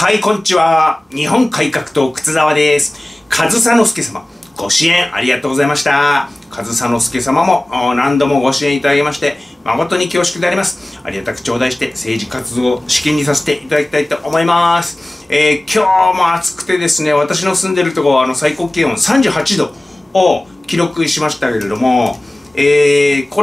はい、こんにちは。日本改革党靴沢です。上総介様、ご支援ありがとうございました。上総介様も何度もご支援いただきまして、誠に恐縮であります。ありがたく頂戴して政治活動を資金にさせていただきたいと思います。えー、今日も暑くてですね、私の住んでるところ、あの、最高気温38度を記録しましたけれども、えー、こ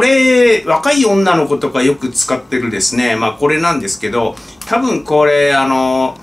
れ、若い女の子とかよく使ってるですね、まあこれなんですけど、多分これ、あの、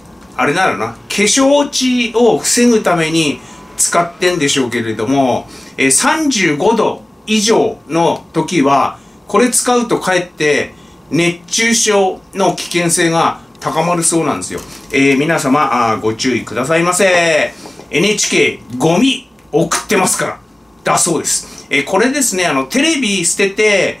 あれなのな、化粧落ちを防ぐために使ってんでしょうけれども、え、35度以上の時は、これ使うとかえって熱中症の危険性が高まるそうなんですよ。えー、皆様あ、ご注意くださいませ。NHK ゴミ送ってますから。だそうです。えー、これですね、あの、テレビ捨てて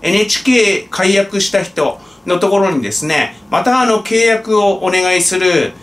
NHK 解約した人のところにですね、またあの、契約をお願いする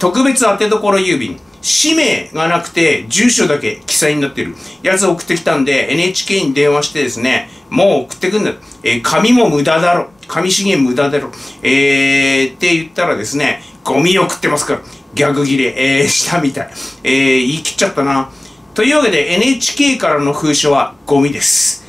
特別当て所郵便、氏名がなくて住所だけ記載になってるやつ送ってきたんで NHK に電話してですね、もう送ってくんだ。えー、紙も無駄だろ。紙資源無駄だろ。えー、って言ったらですね、ゴミ送ってますから。ギャグ切れ、えー、したみたい。えー、言い切っちゃったな。というわけで NHK からの封書はゴミです。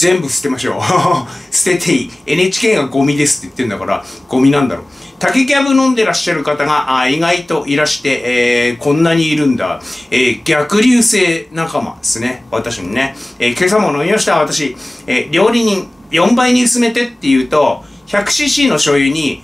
全部捨てましょう。捨てていい。NHK がゴミですって言ってんだから、ゴミなんだろう。竹キャブ飲んでらっしゃる方があ意外といらして、えー、こんなにいるんだ。えー、逆流性仲間ですね。私もね。えー、今朝も飲みました、私。えー、料理人、4倍に薄めてって言うと、100cc の醤油に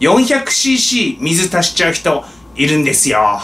400cc 水足しちゃう人いるんですよ。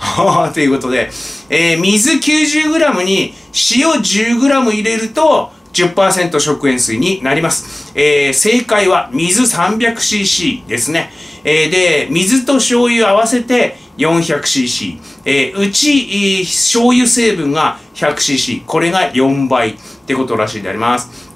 ということで、えー、水 90g に塩 10g 入れると10%食塩水になります。えー、正解は水 300cc ですね。えー、で、水と醤油合わせて 400cc。えー、うち、醤油成分が 100cc。これが4倍ってことらしいであります。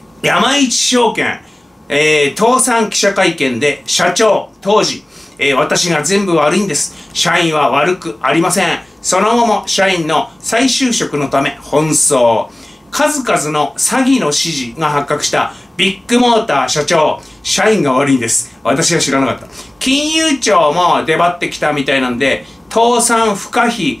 山一証券、えー、倒産記者会見で社長、当時、えー、私が全部悪いんです。社員は悪くありません。その後も社員の再就職のため奔走。数々の詐欺の指示が発覚したビッグモーター社長、社員が悪いんです。私は知らなかった。金融庁も出張ってきたみたいなんで、倒産不可避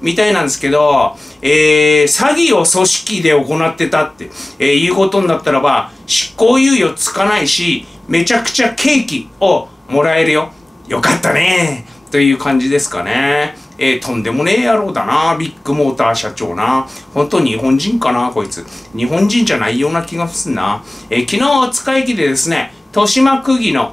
みたいなんですけど、えー、詐欺を組織で行ってたって、えー、いうことになったらば、執行猶予つかないし、めちゃくちゃケーキをもらえるよ。よかったね。という感じですかね。えー、とんでもねえ野郎だな、ビッグモーター社長な。本当日本人かな、こいつ。日本人じゃないような気がすんな。えー、昨日、塚駅でですね、豊島区議の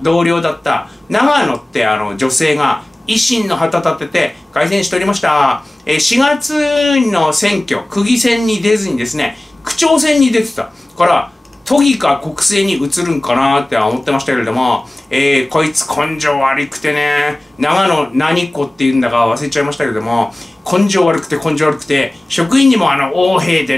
同僚だった長野ってあの女性が維新の旗立てて改善しておりました。えー、4月の選挙、区議選に出ずにですね、区長選に出てた。から、都議か国政に移るんかなって思ってましたけれども、えー、こいつ根性悪くてね、長野何子って言うんだか忘れちゃいましたけれども、根性悪くて根性悪くて、職員にもあの、横兵で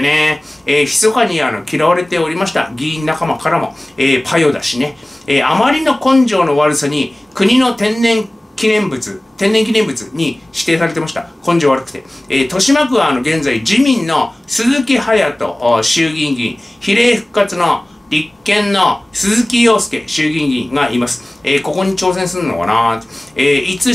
ね、えー、密かにあの、嫌われておりました。議員仲間からも、えー、パヨだしね。えー、あまりの根性の悪さに、国の天然記念物、天然記念物に指定されてました。根性悪くて。えー、豊島区はあの現在自民の鈴木隼人衆議院議員、比例復活の立憲の鈴木陽介衆議院議員がいます。えー、ここに挑戦するのかなえー、いつ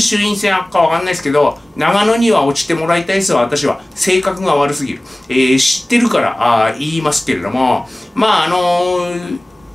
衆院選あかわかんないですけど、長野には落ちてもらいたいですよ、私は。性格が悪すぎる。えー、知ってるからあ言いますけれども、まああの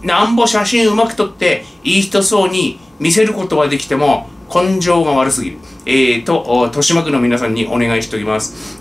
なんぼ写真うまく撮っていい人そうに見せることはできても、根性が悪すぎる。えー、と、豊島区の皆さんにお願いしておきます。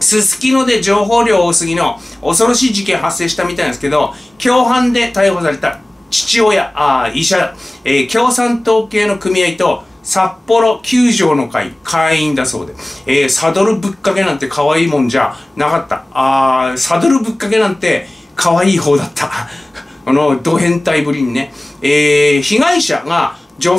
すすきので情報量多すぎの恐ろしい事件発生したみたいなんですけど、共犯で逮捕された父親、あ医者、えー、共産党系の組合と札幌球場の会会員だそうで、えー、サドルぶっかけなんて可愛いもんじゃなかった。あサドルぶっかけなんて可愛い方だった。このド変態ぶりにね。えー、被害者が女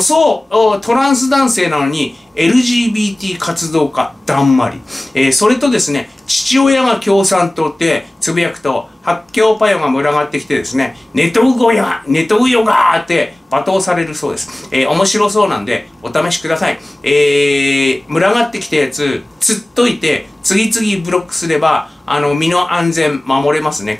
装、トランス男性なのに LGBT 活動家、だんまり。えー、それとですね、父親が共産党ってつぶやくと、発狂パヨが群がってきてですね、ネトウゴヤ、ネトウヨガーって罵倒されるそうです。えー、面白そうなんで、お試しください。えー、群がってきたやつ、つっといて、次々ブロックすれば、あの、身の安全守れますね、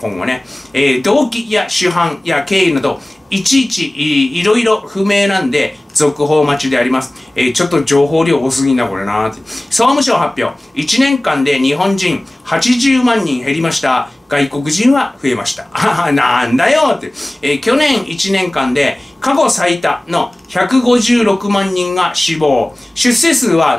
今後ね。え、動機や主犯や経緯など、いちいちいろいろ不明なんで、続報待ちであります。えー、ちょっと情報量多すぎんな、これな総務省発表。1年間で日本人80万人減りました。外国人は増えました。なんだよって。えー、去年1年間で過去最多の156万人が死亡。出生数は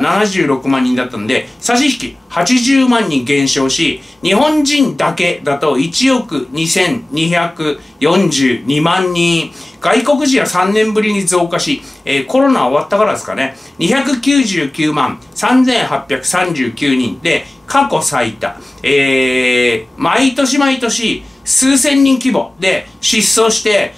76万人だったんで、差し引き80万人減少し、日本人だけだと1億2242万人。外国人は3年ぶりに増加し、えー、コロナ終わったからですかね、299万3839人で過去最多。えー、毎年毎年数千人規模で失踪して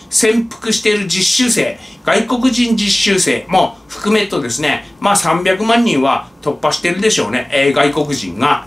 潜伏している実習生、外国人実習生も含めとですね、まあ300万人は突破してるでしょうね、えー、外国人が。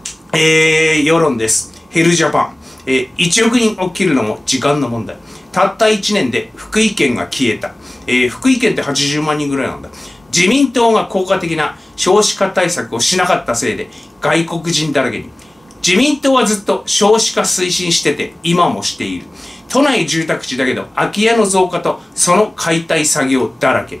えー、世論です。ヘルジャパン。えー、1億人起きるのも時間の問題。たった1年で福井県が消えた。えー、福井県って80万人ぐらいなんだ。自民党が効果的な少子化対策をしなかったせいで外国人だらけに。自民党はずっと少子化推進してて今もしている。都内住宅地だけど空き家の増加とその解体作業だらけ。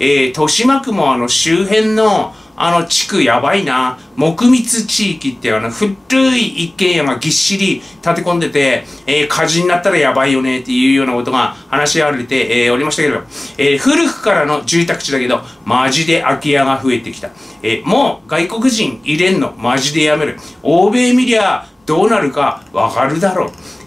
えー、豊島区もあの周辺のあの地区やばいな。木密地域ってあの古い一軒家がぎっしり建て込んでて、えー、火事になったらやばいよねっていうようなことが話し合われて、えー、おりましたけど、えー、古くからの住宅地だけど、マジで空き家が増えてきた。えー、もう外国人入れんのマジでやめる。欧米見りゃどうなるかわかるだろう。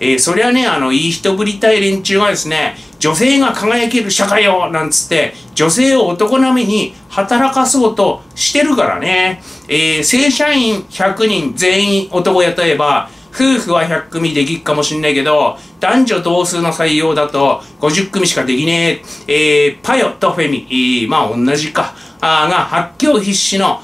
えー、そりゃね、あの、いい人ぶりたい連中がですね、女性が輝ける社会よなんつって、女性を男並みに働かそうとしてるからね。えー、正社員100人全員男雇えば、夫婦は100組できっかもしんないけど、男女同数の採用だと50組しかできねえ。えー、パヨとフェミ、えー、まあ同じか、あが発狂必至の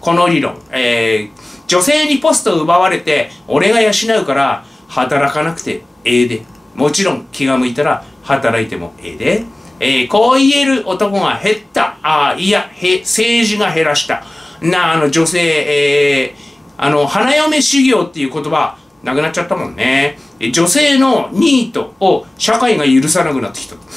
この理論。えー女性にポスト奪われて、俺が養うから、働かなくてええで。もちろん気が向いたら働いてもええで。えー、こう言える男が減った。あいや、へ、政治が減らした。な、あの女性、えー、あの、花嫁修行っていう言葉、なくなっちゃったもんね。女性のニートを社会が許さなくなってきたと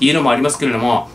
いうのもありますけれども、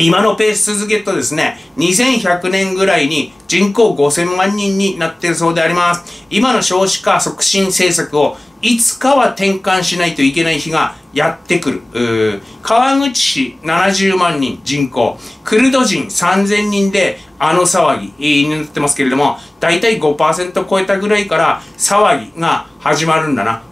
今のペース続けるとですね、2100年ぐらいに人口5000万人になっているそうであります。今の少子化促進政策をいつかは転換しないといけない日がやってくる。川口市70万人人口、クルド人3000人であの騒ぎになってますけれども、だいたい5%超えたぐらいから騒ぎが始まるんだな。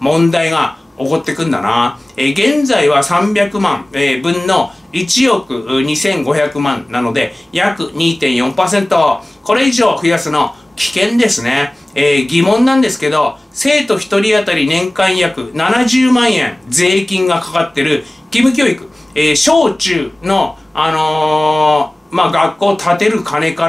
問題が起こってくんだな。えー、現在は300万、えー、分の1億2500万なので、約2.4%。これ以上増やすの危険ですね。えー、疑問なんですけど、生徒1人当たり年間約70万円税金がかかってる義務教育。えー、小中の、あのー、まあ、学校建てる金か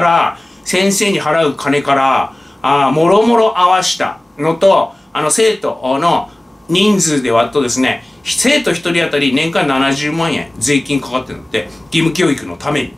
ら、先生に払う金から、あもろもろ合わしたのと、あの、生徒の人数で割るとですね、生徒1人当たり年間70万円税金かかってるので、義務教育のために、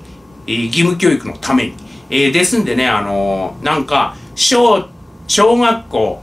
えー、義務教育のために。えー、ですんでね、あのー、なんか、小、小学校、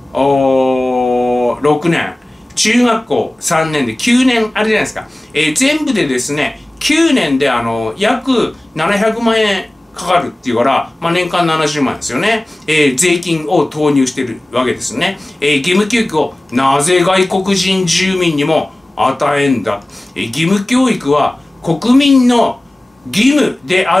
お6年、中学校3年で9年あるじゃないですか。えー、全部でですね、9年であの、約700万円かかるっていうから、まあ、年間70万ですよね。えー、税金を投入してるわけですね。えー、義務教育をなぜ外国人住民にも与えんだ。えー、義務教育は国民の義務であ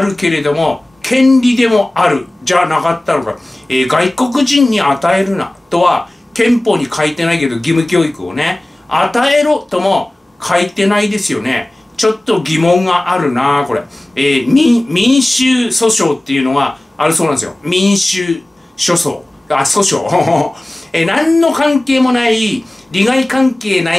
るけれども、権利でもあるじゃなかったのか。えー、外国人に与えるなとは憲法に書いてないけど義務教育をね、与えろとも書いてないですよね。ちょっと疑問があるなこれ。えー、民、民衆訴訟っていうのがあるそうなんですよ。民衆訴訟。あ、訴訟。えー、何の関係もない、利害関係な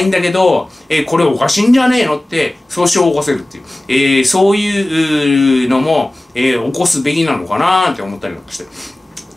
いんだけど、えー、これおかしいんじゃねえのって訴訟を起こせるっていう。えー、そういうのも、えー、起こすべきなのかなって思ったりなんかして。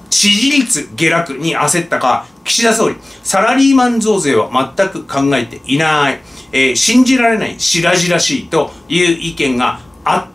支持率下落に焦ったか、岸田総理、サラリーマン増税は全く考えていない。えー、信じられない白々しいという意見が圧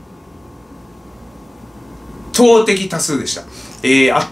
倒的多数でした。えー、圧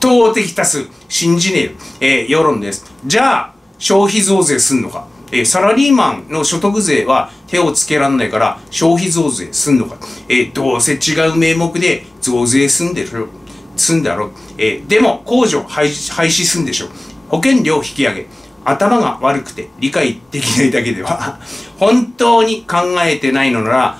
倒的多数信じねえよ、えー、世論です。じゃあ消費増税すんのかえ、サラリーマンの所得税は手をつけらんないから消費増税すんのか。え、どうせ違う名目で増税すんでるすんだろ。え、でも控除廃廃止すんでしょ。保険料引き上げ。頭が悪くて理解できないだけでは 本当に考えてないのなら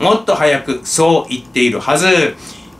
もっと早くそう言っているはず。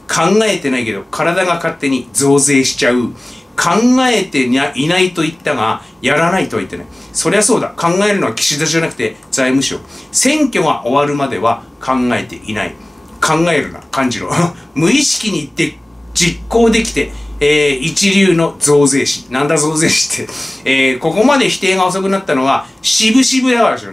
考えてないけど体が勝手に増税しちゃう。考えていないと言ったがやらないとは言ってない。そりゃそうだ。考えるのは岸田じゃなくて財務省。選挙が終わるまでは考えていない。考えるな感じろ。無意識に言って実行できてえー、一流の増税史。なんだ増税史って。えー、ここまで否定が遅くなったのは、渋々だからですよ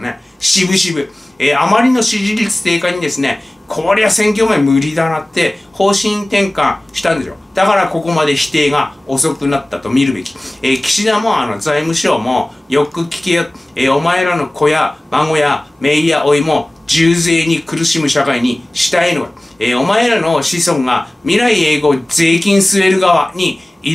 ね。渋々。えー、あまりの支持率低下にですね、こりゃ選挙前無理だなって方針転換したんでしょ。だからここまで否定が遅くなったと見るべき。えー、岸田もあの財務省もよく聞けよ。えー、お前らの子や孫や姪や甥も重税に苦しむ社会にしたいのか。えー、お前らの子孫が未来英語税金据える側にい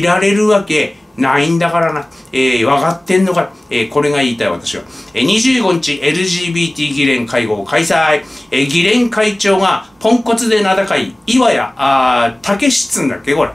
られるわけないんだからな。えー、分かってんのか。えー、これが言いたい私は。えー、25日 LGBT 議連会合開催。えー、議連会長がポンコツで名高い岩屋、あたけしつんだっけこれ。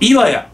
岩屋。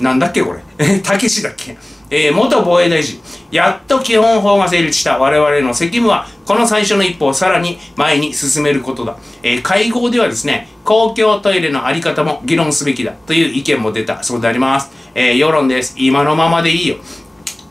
なんだっけこれ。え、たけしだっけえー、元防衛大臣。やっと基本法が成立した我々の責務は、この最初の一歩をさらに前に進めることだ。えー、会合ではですね、公共トイレのあり方も議論すべきだという意見も出たそうであります。えー、世論です。今のままでいいよ。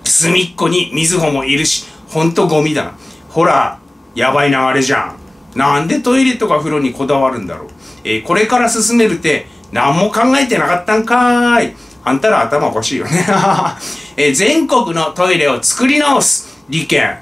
隅っこに水穂もいるし、ほんとゴミだな。ほら、やばい流れじゃん。なんでトイレとか風呂にこだわるんだろう。え、これから進めるって何も考えてなかったんかーい。あんたら頭おかしいよね。え全国のトイレを作り直す利権。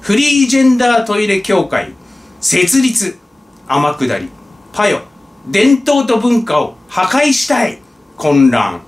フリージェンダートイレ協会。設立。天下り。パヨ。伝統と文化を破壊したい。混乱。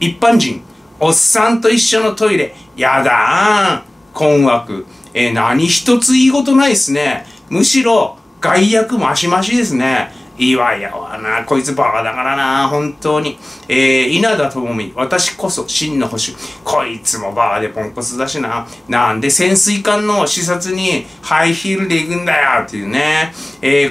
一般人。おっさんと一緒のトイレ。やだー困惑。えー、何一つ言い事ないっすね。むしろ害悪マシマシですね。岩屋はな、こいつバカだからな、本当に。えー、稲田朋美、私こそ真の保守。こいつもバカでポンコツだしな。なんで潜水艦の視察にハイヒールで行くんだよっていうね。えー、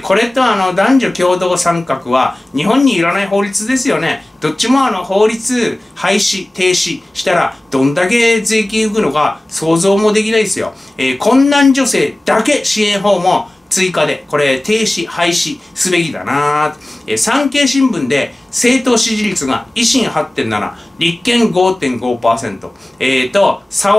これとあの男女共同参画は日本にいらない法律ですよね。どっちもあの法律廃止、停止したらどんだけ税金浮くのか想像もできないですよ。えー、困難女性だけ支援法も追加で、これ停止、廃止すべきだなえ、産経新聞で政党支持率が維新8.7、立憲5.5%、えーと、差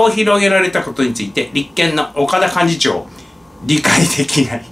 を広げられたことについて、立憲の岡田幹事長、理解できない。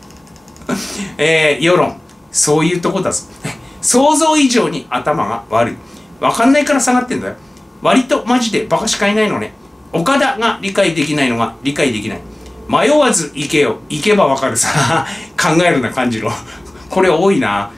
えー、世論、そういうとこだぞ。想像以上に頭が悪い。わかんないから下がってんだよ。割とマジでバカしかいないのね。岡田が理解できないのが理解できない。迷わず行けよ。行けばわかるさ。考えるな感じろ。これ多いな。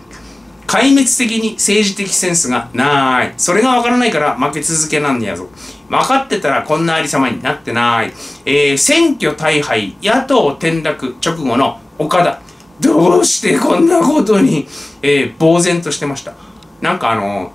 壊滅的に政治的センスがない。それがわからないから負け続けなんやぞ。分かってたらこんなありさまになってない、えー、選挙大敗野党転落直後の岡田。どうしてこんなことに、えー、呆然としてました。なんかあの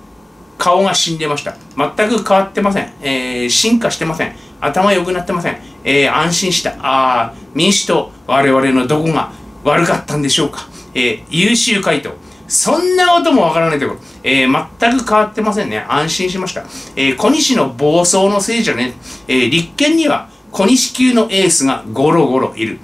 顔が死んでました。全く変わってません、えー、進化してません。頭良くなってません。えー、安心した。ああ、民主党、我々のどこが悪かったんでしょうか。えー、優秀回答。そんなこともわからないとこと。えー、全く変わってませんね。安心しました。えー、小西の暴走のせいじゃね。えー、立憲には小西級のエースがゴロゴロいる。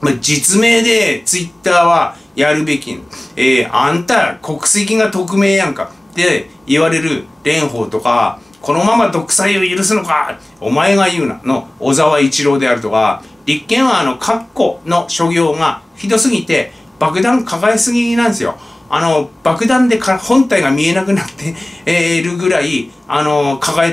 まあ、実名でツイッターはやるべき。えー、あんた国籍が匿名やんかって言われる蓮舫とか、このまま独裁を許すのかお前が言うなの小沢一郎であるとか立憲はあの括弧の所業がひどすぎて爆弾抱えすぎなんですよ。あの爆弾で本体が見えなくなってえるぐらいあの抱え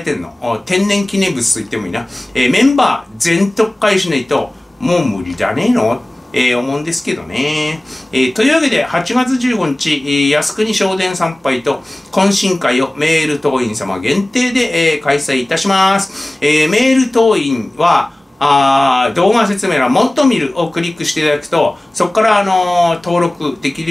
てんの。天然記念物と言ってもいいな、えー、メンバー全特会しないともう無理じゃねえの？えー、思うんですけどね。えー、というわけで、8月15日、えー、靖国正殿参拝と懇親会をメール党員様限定で、えー、開催いたします。えー、メール党員は、あ動画説明欄、もっと見るをクリックしていただくと、そこから、あのー、登録できる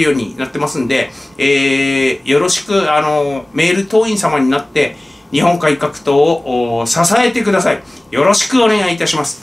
ようになってますんで、えー、よろしく、あのー、メール党員様になって、日本改革党を支えてください。よろしくお願いいたします。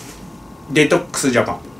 デトックスジャパン